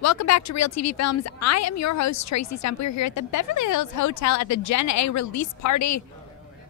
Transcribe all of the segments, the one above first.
Welcome back to Real TV Films. I am your host, Traci Stumpf. We're here at the Beverly Hills Hotel at the Gen A release party.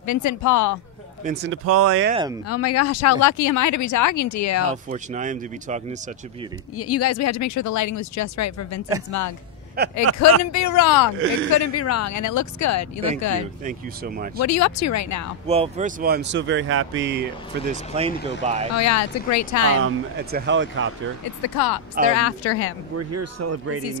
Vincent Paul. Vincent DePaul, I am. Oh my gosh, how lucky am I to be talking to you? How fortunate I am to be talking to such a beauty. Y- you guys, we had to make sure the lighting was just right for Vincent's mug. It couldn't be wrong. It couldn't be wrong. And it looks good. You look good. you. Thank you so much. What are you up to right now? Well, first of all, I'm so very happy for this plane to go by. Oh, yeah, it's a great time. Um, it's a helicopter. it's the cops. They're um, after him. We're here celebrating, He's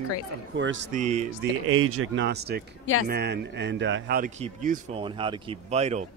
crazy. of course, the the age agnostic Yes. man and uh, how to keep youthful and how to keep vital.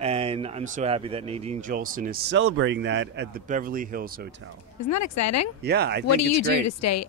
And I'm so happy that Nadine Jolson is celebrating that at the Beverly Hills Hotel. Isn't that exciting? Yeah, I think What do you do to stay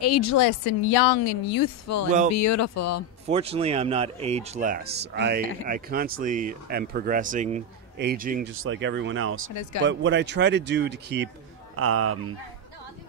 ageless and young and youthful and Well, beautiful? Fortunately, I'm not ageless. Okay. I, I constantly am progressing, aging just like everyone else. That is good. But what I try to do to keep um,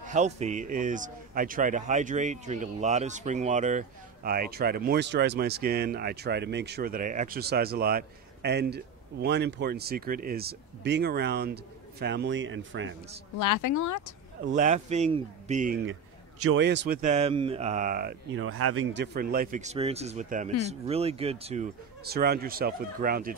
healthy is I try to hydrate, drink a lot of spring water. I try to moisturize my skin. I try to make sure that I exercise a lot. And one important secret is being around family and friends Laughing a lot? laughing, being joyous with them, uh, you know, having different life experiences with them. It's Hmm. really good to surround yourself with grounded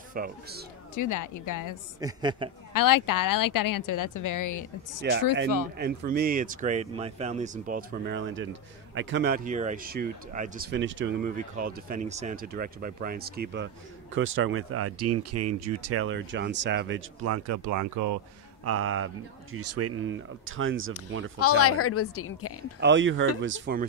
folks. Do that, you guys. I like that. I like that answer. That's a very it's Yeah, truthful. and and for me, it's great. My family's in Baltimore, Maryland, and I come out here. I shoot. I just finished doing a movie called Defending Santa, directed by Brian Skiba, co-starring with uh, Dean Cain, Jude Taylor, John Savage, Blanca Blanco. Um, Judy Swaiten, tons of wonderful. All I heard was Dean Cain. All you heard was former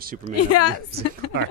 Superman. Yes. Clark.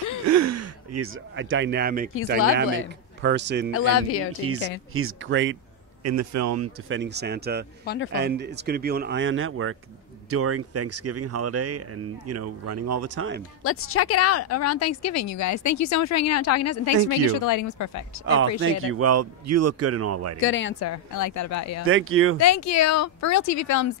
He's a dynamic, He's dynamic lovely. person. I love you, Dean He's Cain. he's great in the film Defending Santa. Wonderful. And it's going to be on Ion Network during Thanksgiving holiday, and you know, running all the time. Let's check it out around Thanksgiving, you guys. Thank you so much for hanging out and talking to us, and thanks Thank for making you. sure the lighting was perfect. I oh, appreciate thank it. you. Well, you look good in all lighting. Good answer. I like that about you. Thank you. Thank you. For Real TV Films,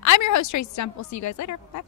I'm your host, Traci Stumpf. We'll see you guys later. Bye.